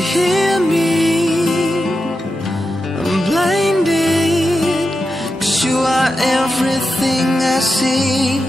hear me? I'm blinded, cause you are everything I see.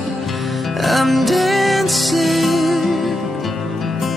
I'm dancing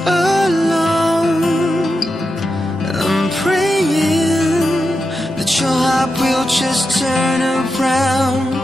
alone. I'm praying that your heart will just turn around.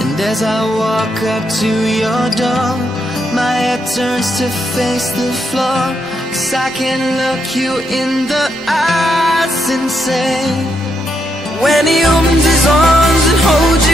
And as I walk up to your door, my head turns to face the floor. Cause I can look you in the eyes and say, When he opens his arms and holds you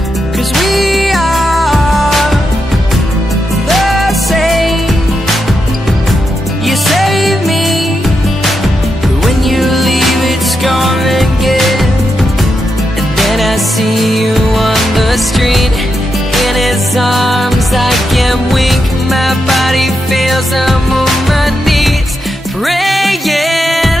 See you on the street, in his arms, I can wink. My body feels, I'm on my knees, praying.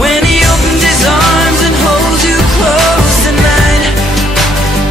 When he opens his arms and holds you close tonight,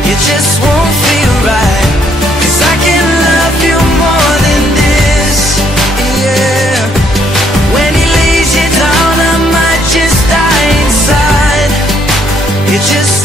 it just won't feel right. Cause I can love you more than this, yeah. When he lays you down, I might just die inside. It just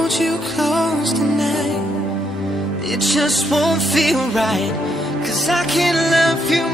holds you close tonight, it just won't feel right. Cause I can't love you